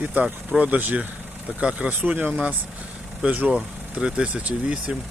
І так, в продажі така красуня у нас Peugeot 3008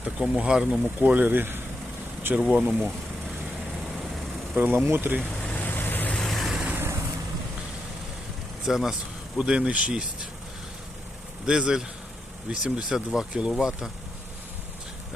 в такому гарному кольорі, червоному перламутрі. Це у нас 1,6 дизель, 82 кВт.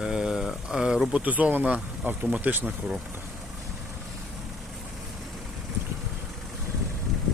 Е, роботизована автоматична коробка.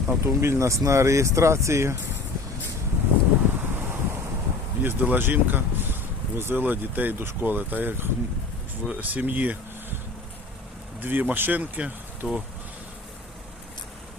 Автомобіль нас на реєстрації. Їздила жінка, возила дітей до школи. Так як в сім'ї дві машинки, то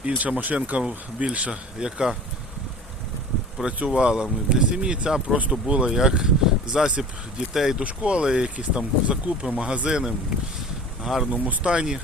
інша машинка більша, яка працювала для сім'ї, ця просто була як засіб дітей до школи, якісь там закупи, магазини в гарному стані.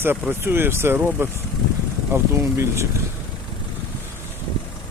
Все працює, все робить автомобільчик.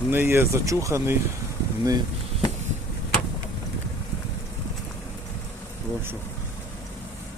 Не є зачуханий, не Прошу.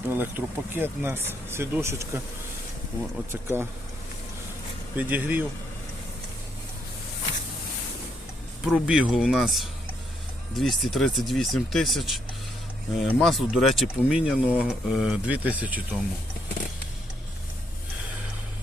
Електропакет у нас, сідушечка, оцяка підігрів. Пробігу у нас 238 тисяч. Е, Масло, до речі, поміняно е, 2000 тому.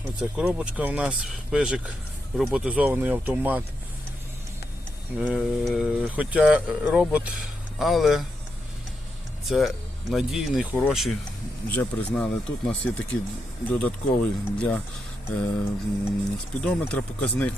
Оце коробочка у нас, пижик, роботизований автомат. Е, Хоча робот, але це надійний, хороший, вже признали. Тут у нас є такий додатковий для е, спідометра показник.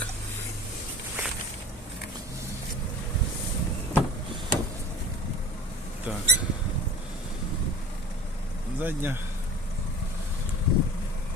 Так. Задня.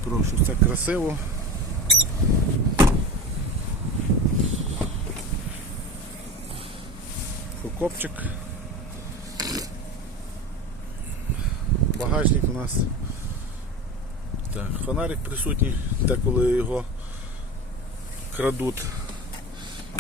Прошу, це красиво. Фокопчик. Багажник у нас. Так, фонарик присутній, те коли його крадуть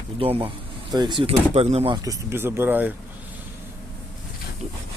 вдома. Та як світла тепер нема, хтось тобі забирає.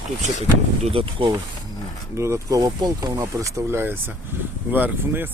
Тут ще таке додаткове, додаткова полка, вона представляється вверх-вниз.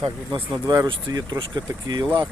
Так, у нас на дверочці є трошки такий лак.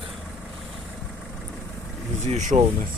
Зійшов вниз.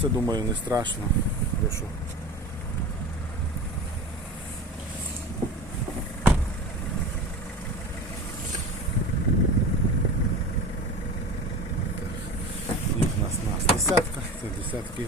Це думаю не страшно. Їх у нас нас десятка, це десятки.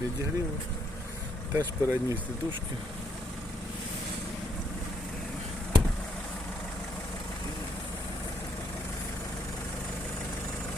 Підігріли. Теж передні сідушки.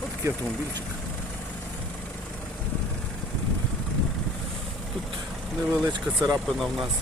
Ось такий автомобільчик. Тут невеличка царапина в нас.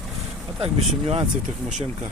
А так більше нюансів в тих машинках.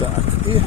Так, і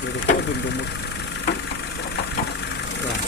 переходимо до Так.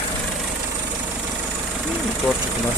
І моторчик у нас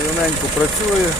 рівненько працює,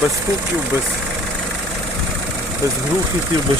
без стуків, без, без грухітів, без,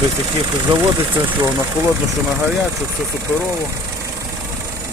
без якихось заводиться, що на холодно, що на гарячу, все суперово,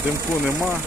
димку нема.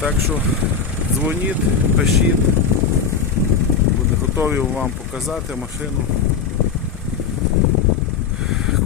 Так що дзвоніть, пишіть, буде готові вам показати машину.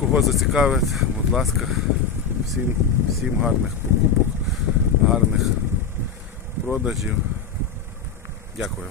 Кого зацікавить, будь ласка, всім, всім гарних покупок, гарних продажів. Дякую.